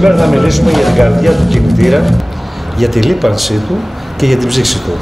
Σήμερα θα μιλήσουμε για την καρδιά του κινητήρα, για τη λίπανσή του και για την ψήξη του,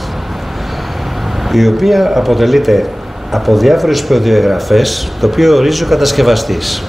η οποία αποτελείται από διάφορες προδιαγραφές, το οποίο ορίζει ο κατασκευαστής.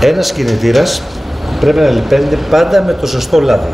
Ένας κινητήρας πρέπει να λιπαίνεται πάντα με το σωστό λάδι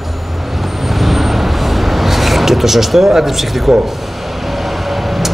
και το σωστό αντιψυκτικό.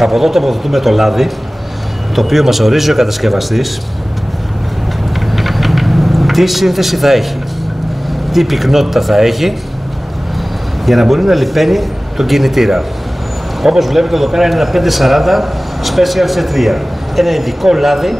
Από εδώ τοποθετούμε το λάδι, το οποίο μας ορίζει ο κατασκευαστής, τι σύνθεση θα έχει, τι πυκνότητα θα έχει, για να μπορεί να λιπαίνει τον κινητήρα. Όπως βλέπετε εδώ πέρα είναι ένα 540 Special C3. Ένα ειδικό λάδι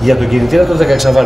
για τον κινητήρα το 16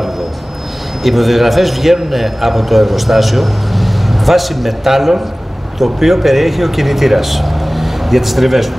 Οι προδιαγραφές βγαίνουν από το εργοστάσιο βάσει μετάλλων το οποίο περιέχει ο κινητήρας για τις τριβές του.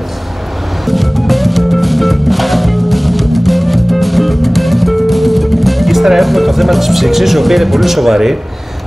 Ύστερα έχουμε το θέμα της ψήξης, η οποία είναι πολύ σοβαρή,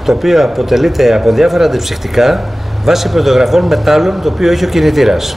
το οποίο αποτελείται από διάφορα αντιψυχτικά βάσει προδιαγραφών μετάλλων το οποίο έχει ο κινητήρας.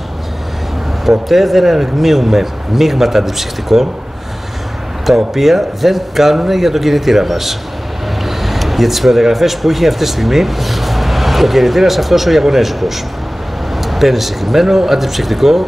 Ποτέ δεν ανεγμύουμε μείγματα αντιψυχτικών τα οποία δεν κάνουν για τον κινητήρα μας. Για τις προδιαγραφές που έχει αυτή τη στιγμή ο κινητήρας αυτός ο Ιαπωνέζικος. Παίρνει συγκεκριμένο αντιψυχτικό,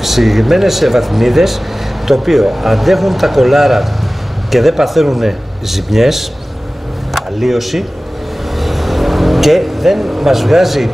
συγκεκριμένες βαθμίδες το οποίο αντέχουν τα κολάρα και δεν παθαίνουν ζημιές, αλλίωση και δεν μας βγάζει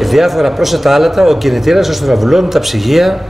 διάφορα πρόσθετα άλατα ο κινητήρας ώστε να βουλώνουν τα ψυγεία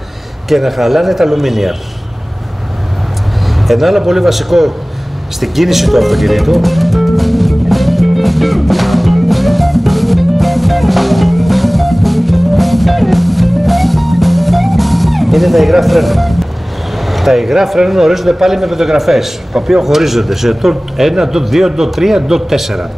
και να χαλάνε τα αλουμίνια. Ένα άλλο πολύ βασικό στην κίνηση του αυτοκινήτου είναι τα υγρά φρένα. Τα υγρά φρένα ορίζονται πάλι με πεντογραφές, τα οποία χωρίζονται σε DOT 1, DOT 2, DOT 3, DOT 4.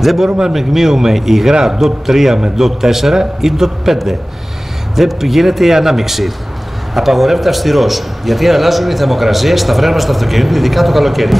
Δεν μπορούμε να μεγμείουμε υγρά DOT 3 με DOT 4 ή DOT 5. Δεν γίνεται η ανάμειξη. Απαγορεύεται αυστηρός, γιατί αλλάζουν οι θερμοκρασίες στα φρένα του αυτοκινήτου, ειδικά το καλοκαίρι.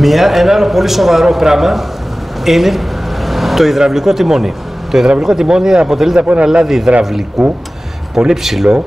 Μια, ένα άλλο πολύ σοβαρό πράγμα είναι το υδραυλικό τιμόνι. Το υδραυλικό τιμόνι αποτελείται από ένα λάδι υδραυλικού, πολύ ψηλό,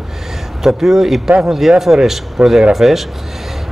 το οποίο υπάρχουν διάφορες προδιαγραφές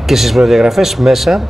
και στις προδιαγραφές μέσα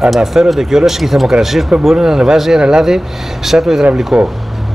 αναφέρονται και όλες οι θερμοκρασίες που μπορεί να ανεβάζει ένα λάδι σαν το υδραυλικό,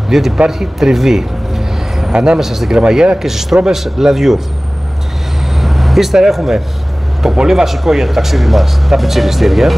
διότι υπάρχει τριβή ανάμεσα στην κρεμαγέρα και στις τρόμπες λαδιού. Ύστερα έχουμε το πολύ βασικό για το ταξίδι μας, τα πετσιλιστήρια.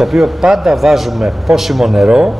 το οποίο πάντα βάζουμε πόσιμο νερό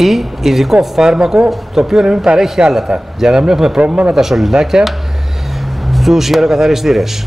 ή ειδικό φάρμακο το οποίο να μην παρέχει άλατα για να μην έχουμε πρόβλημα με τα σωληνάκια στους γεροκαθαριστήρες.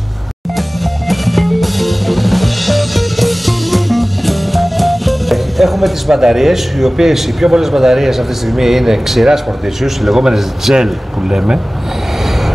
Έχουμε τις μπαταρίες, οι οποίες οι πιο πολλές μπαταρίες αυτή τη στιγμή είναι ξηράς φορτίσεως, οι λεγόμενες gel που λέμε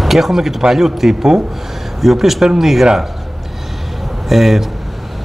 και έχουμε και του παλιού τύπου, οι οποίες παίρνουν υγρά. Ε,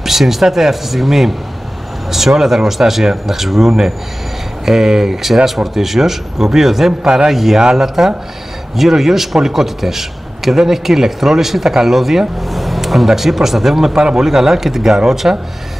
συνιστάται αυτή τη στιγμή σε όλα τα εργοστάσια να χρησιμοποιούν ε, ξεράς φορτίσεως, το οποίος δεν παράγει άλατα γύρω-γύρω στις πολικότητες και δεν έχει και ηλεκτρόλυση τα καλώδια. Εντάξει, προστατεύουμε πάρα πολύ καλά και την καρότσα,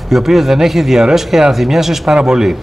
η οποία δεν έχει διαρροές και ανθυμιάσεις πάρα πολύ.